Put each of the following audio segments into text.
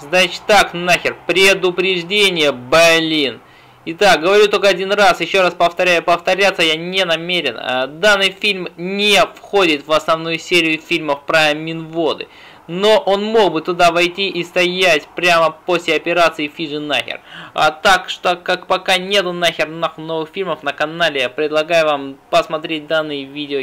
Значит так, нахер, предупреждение, блин. Итак, говорю только один раз, еще раз повторяю, повторяться я не намерен. Э, данный фильм не входит в основную серию фильмов про Минводы. Но он мог бы туда войти и стоять прямо после операции Фиджи нахер. А так что, как пока нету нахер нахуй новых фильмов на канале, предлагаю вам посмотреть данный видео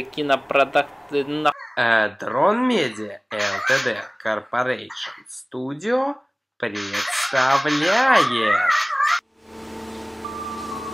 кинопродакт... Э, Дрон Медиа LTD Corporation Studio представляет...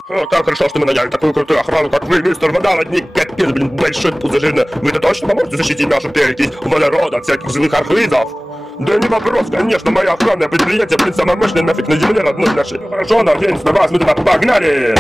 О, как хорошо, что мы наняли такую крутую охрану, как вы, мистер Водолодник. Капец, блин, большой пузо жирно. Вы-то точно поможете защитить нашу перекись водорода от всяких злых архизов? Да не вопрос, конечно, мое охранное предприятие, блин, самое мощное нафиг на земле родной нашей. Ну хорошо, надеюсь на вас, мы туда погнали!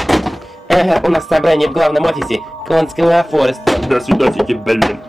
Ага, у нас собрание в главном офисе Конского Фореста. До свидосики, блин.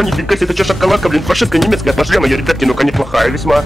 О, нифига себе, это что, шоколадка, блин, фашистская немецкая, пошли моя, ребятки, ну-ка, неплохая весьма.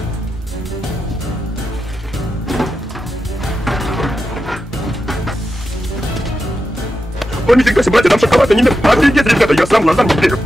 О, нифига себе, братья, там шоколад, а немецкая. Офигеть, ребята, я сам глазам не верю.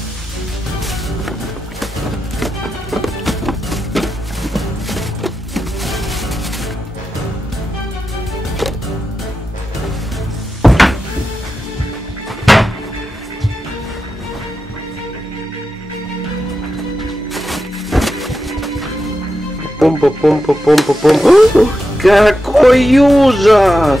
Помпа, помпа, помпа, помпа. Какой ужас!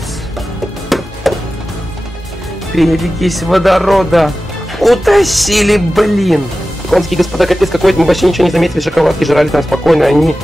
Перекись водорода. Утащили, блин. Конские господа, капец какой-то, мы вообще ничего не заметили, шоколадки жрали там спокойно, они...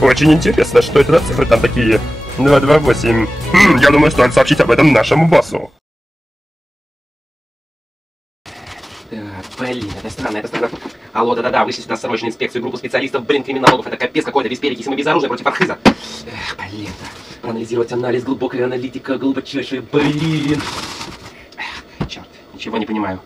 Очень интересно, что это за цифры там такие? 228. Хм, я думаю, стоит сообщить об этом нашему боссу. Блин, это странно, это странно. Алло, да-да-да, вышли сюда срочно инспекцию, группу специалистов, блин, криминологов. Это капец какой-то, без перекиси, мы без оружия против архиза. Эх, блин, проанализировать анализ, глубокая аналитика, глубочайшая, блин. Эх, черт, ничего не понимаю.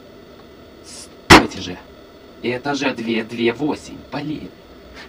Стойте же. Это же 228, блин.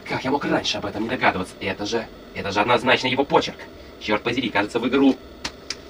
Как я мог раньше об этом не догадываться? Это же, это же однозначно его почерк. Черт подери, кажется, в игру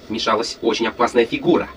вмешалась очень опасная фигура.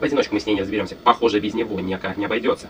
В одиночку мы с ней не разберемся. Похоже, без него никак не обойдется.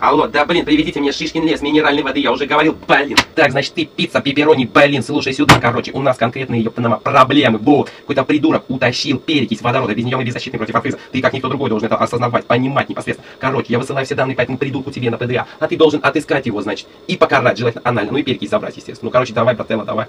Алло, да блин, приведите мне Шишкин лес минеральной воды, я уже говорил, блин. Так, значит, ты пицца, пепперони, блин, слушай сюда, короче, у нас конкретные, ёптанама, проблемы, бо, какой-то придурок утащил перекись водорода, без нее мы беззащитны против архиза. Ты, как никто другой, должен это осознавать, понимать непосредственно. Короче, я высылаю все данные по этому придурку тебе на ПДА, а ты должен отыскать его, значит, и покарать, желательно анально, ну и перекись забрать, естественно. Ну, короче, давай, брателло, давай.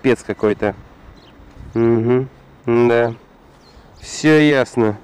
Капец какой-то. Угу. Да. Все ясно.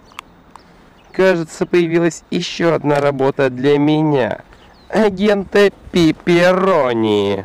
Кажется, появилась еще одна работа для меня. Агента Пиперони.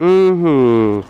Угу.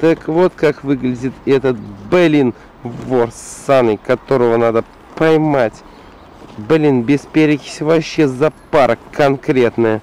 Так вот как выглядит этот блин вор ссаный, которого надо поймать. Блин, без перекиси вообще запара конкретная.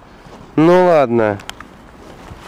Ну ладно,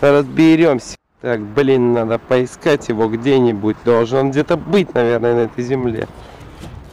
разберемся. Так, блин, надо поискать его где-нибудь. Должен он где-то быть, наверное, на этой земле.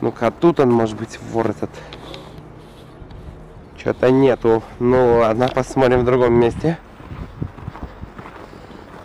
Ну-ка, тут он, может быть, вор этот. Что-то нету. Ну ладно, посмотрим в другом месте.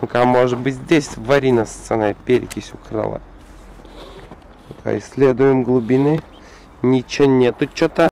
Ну-ка, может быть, здесь Варина сцена перекись украла. Ну-ка, исследуем глубины. Ничего нету, что-то.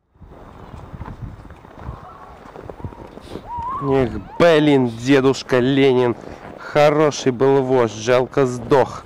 Эх, блин, дедушка Ленин. Хороший был вождь, жалко сдох.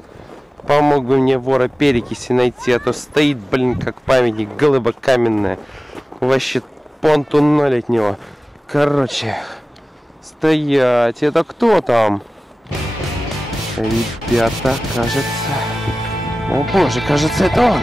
Помог бы мне вора перекиси найти, а то стоит, блин, как памятник, глыба каменная. Вообще понту ноль от него. Короче, стоять, это кто там? Ребята, кажется... О боже, кажется, это он.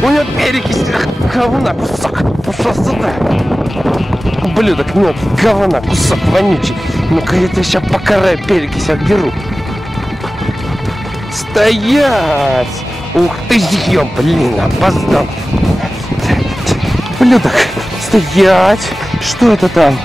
У него перекись говна кусок. Пошел сюда. Ублюдок, нет, говна, кусок вонючий. Ну-ка, я тебя сейчас покараю, перекись отберу. Стоять! Ух ты, ё, блин, опоздал. Блюдок, стоять! Что это там?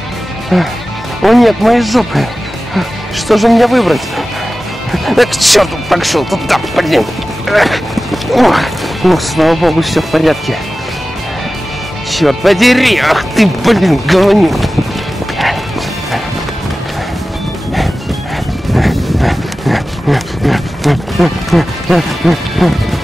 О нет, мои жопы. Что же мне выбрать? Да к черту пошел туда, блин. Ох, ну, слава богу, все в порядке. Черт подери, ах ты, блин, говнюк.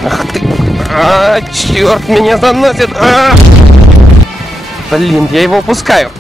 Ах ты, а, черт, меня заносит. А! Блин, я его упускаю.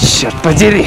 Черт подери.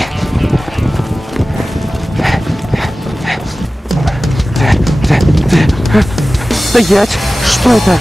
Стоять! Что это?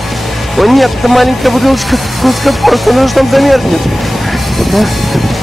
О нет, это маленькая бутылочка плоскопорта, она же там замерзнет.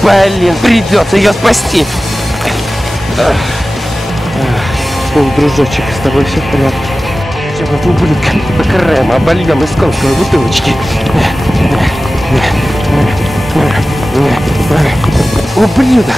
А? Блин, придется ее спасти. Ой, дружочек, с тобой все в порядке. Чем это ублюдка? Покараем, обольем из конской бутылочки. Ублюдок!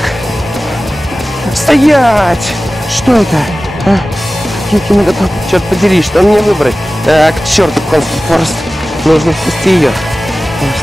Стоять! Что это? А? Кики наготов. Черт подери, что мне выбрать? Так, к черту, конский форест. Нужно спасти ее.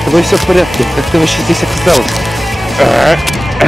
С тобой все в порядке. Как ты вообще здесь оказалась? А, а.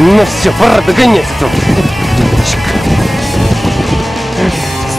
Ну все, пора догонять ублюдочка.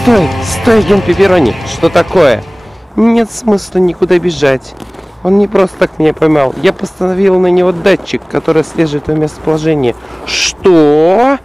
Стой, стой, Ген Пепперони. Что такое? Нет смысла никуда бежать. Он не просто так меня поймал. Я постановил на него датчик, который отслеживает его местоположение. Что?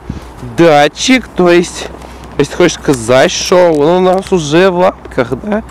Датчик? То есть... То есть хочешь сказать, что он у нас уже в лапках, да?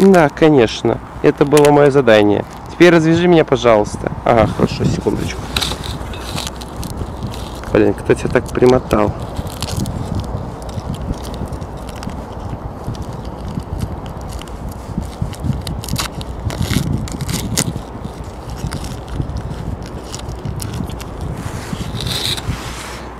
Да, конечно. Это было мое задание. Теперь развяжи меня, пожалуйста. Ага, хорошо, секундочку. Блин, кто тебя так примотал?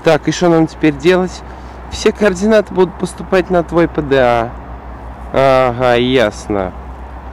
Так, и что нам теперь делать? Все координаты будут поступать на твой ПДА. Ага, ясно.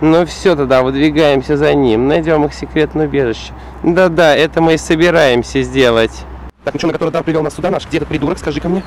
Ну все, тогда выдвигаемся за ним. Найдем их секретное убежище. Да-да, это мы и собираемся сделать. Так, на который там привел нас сюда наш? Где этот придурок? Скажи ко мне.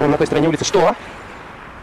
Он на той стороне улицы. Что?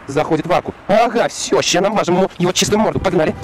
Заходит в аку. Ага, все, сейчас намажем ему его чистую морду. Погнали.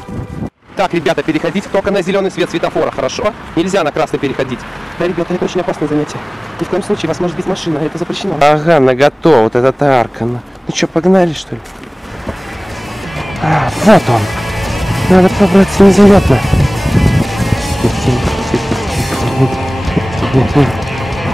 Так, ребята, переходите только на зеленый свет светофора, хорошо? Нельзя на красный переходить. Да, ребята, это очень опасное занятие. Ни в коем случае вас может сбить машина, это запрещено. Ага, наготово, вот это арка. Ну что, погнали, что ли? А, вот он. Надо пробраться незаметно.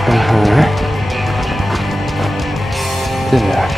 Ага. Так.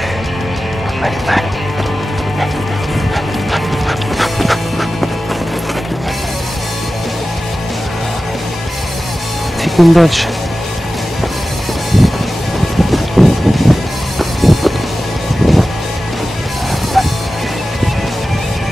Погнали. Дальше.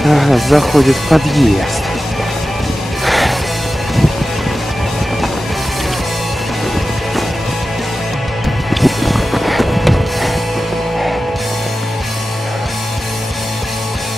Заходит в подъезд.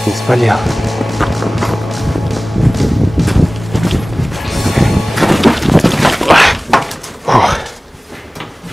Не спалил.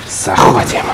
Заходим.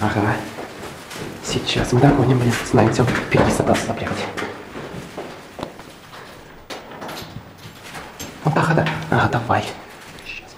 Ага. Сейчас мы догоним, блин. Знаем, все, впереди собрался запрягать. Вот так, да. Ага, давай. Сейчас.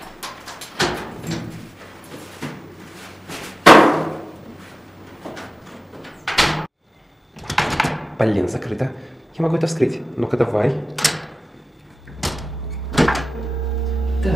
Блин, закрыто. Я могу это вскрыть. Ну-ка, давай.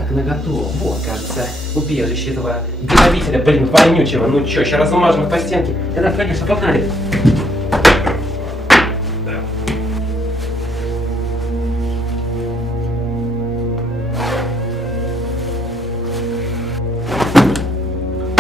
Так, наготово. Вот, кажется, убежище этого грабителя, блин, вонючего. Ну чё, сейчас размажем по стенке. Да, конечно, погнали.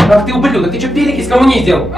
Ах ты ублюдок, ты чё перекись кому не сделал?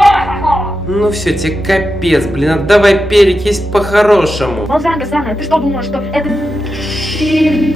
Ну все, тебе капец, блин, отдавай перекись по-хорошему. Молчанка странная, ты что думаешь, что это...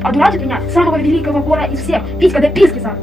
Одурачит меня, самого великого вора из всех, Писька да Пискиса.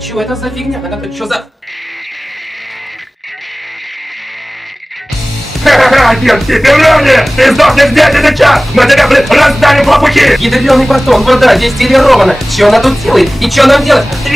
Чё это за фигня? Наготов, чё за... Агент Пепперони! Ты сдохнешь здесь и сейчас! Мы тебя, блин, раздали лопухи! Ядреный батон, вода дистиллирована. Что она тут делает? И что нам делать? Ты!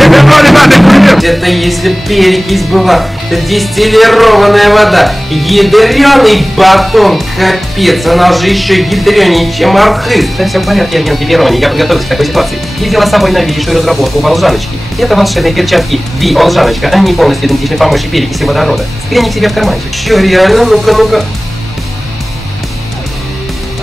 Пепперони, надо их Это если перекись была дистиллированная вода, ядреный батон, капец, она же еще ядренее, чем архыз. Да все в порядке, агент Пепперони, я подготовился к такой ситуации. Я взяла с собой новейшую разработку волжаночки. Это волшебные перчатки Ви волжаночка, они полностью идентичны помощи перекиси водорода. Скрени к себе в карманчик. Че, реально? Ну-ка, ну-ка.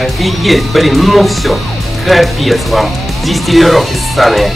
Офигеть, блин, ну все. Капец вам. Дистиллировки ссаные.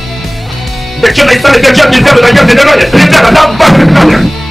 Да что на стороны перчатки сделают агент Пепперони? Ребята, давай нахер!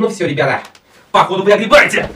Ну все, ребята, походу вы огребаете.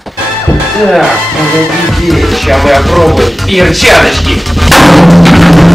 Так, погодите, сейчас мы опробуем перчаточки.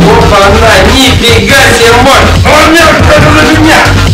Опа-на, нифига себе мощь! О, нет, это за меня!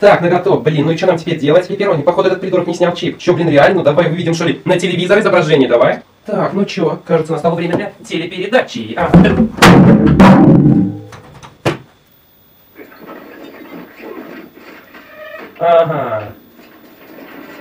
Так, на готов. Блин, ну и что нам теперь делать? Пепперони, походу этот придурок не снял чип. Че, блин, реально? Ну давай выведем, что ли, на телевизор изображение, давай. Так, ну чё, кажется, настало время для телепередачи. А, Ага.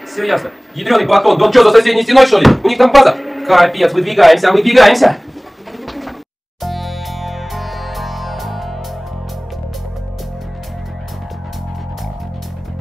Все ясно. Ядреный батон, он что, за соседней стеной, что ли? У них там база? Капец, выдвигаемся, выдвигаемся.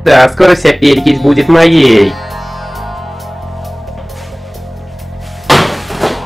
Да, скоро вся перекись будет моей.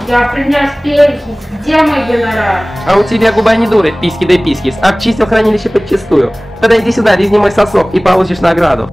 Я принес перекись. Где мой генерал? А у тебя губа не дура, писки да пискис. Обчистил хранилище подчистую. Подойди сюда, лизни мой сосок и получишь награду.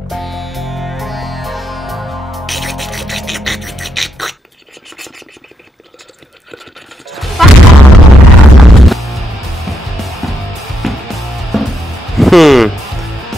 Хм.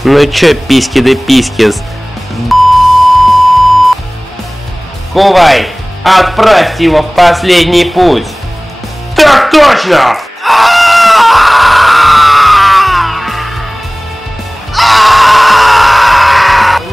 Ну чё, письки да писькис? Кувай, отправьте его в последний путь. Так точно!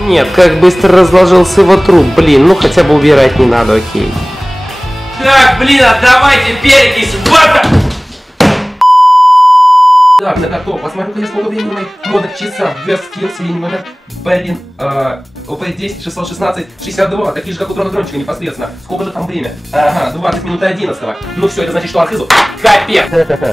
Нет, как быстро разложился его труп, блин, ну хотя бы убирать не надо, окей. Так, блин, отдавайте перекись, вот Так, на готов. Посмотрю-ка я сколько времени моих модных часах. Skills, серийный номер, блин, э, ОП-10, 616, 62, такие же, как у Дрона Дрончика непосредственно. Сколько же там время? Ага, 20 минут 11 Ну все, это значит, что Архизу капец!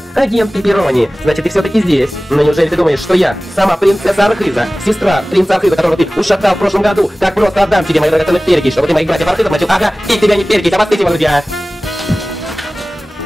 Агент Пепперони, значит, ты все-таки здесь. Но неужели ты думаешь, что я, сама принцесса Архиза, сестра принца Архиза, которого ты ушатал в прошлом году, так просто отдам тебе мою драгоценную перекись, чтобы ты моих братьев Архизов начал, ага, и тебя не перекись, а вас друзья.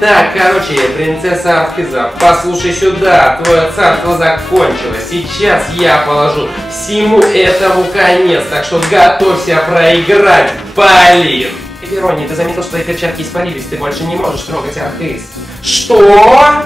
Так, короче, принцесса Архиза, послушай сюда, твое царство закончилось. Сейчас я положу всему этому конец, так что готовься проиграть, блин. Пепперони, ты заметил, что твои перчатки испарились, ты больше не можешь трогать Архиз. Что?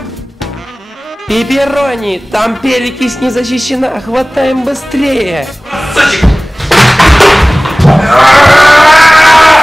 Пепперони, там перекись не защищена, хватаем быстрее. Сочек!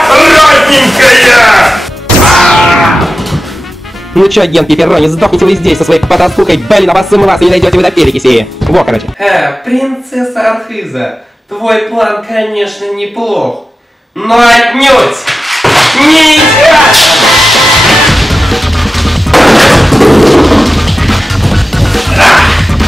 Родненькая! Ну чё, агент Пепперони, сдохните вы здесь со своей потаскукой, блин, а вас вас и не найдете вы до перекиси. Во, короче. Э, принцесса Архиза, твой план, конечно, неплох, но отнюдь не идеален!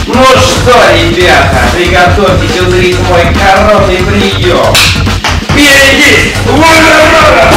Ну что, ребята, приготовьтесь узрить мой коронный прием. Берегись! Ура!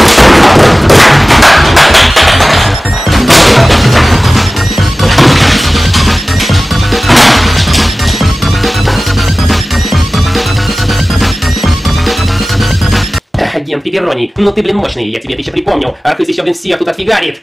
Пепперони, ну ты, блин, мощный, я тебе это еще припомнил. Архиз еще, блин, всех тут отфигарит.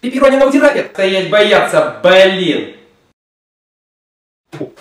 Пепперони на удирает. Стоять бояться, блин. Фу.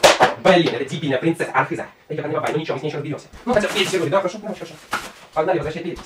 Блин, это дебильная принцесса Архиза. Я бабай, ну ничего, мы с ней еще разберемся. Ну хотя в перец да, хорошо, хорошо, хорошо. Погнали, возвращай перец.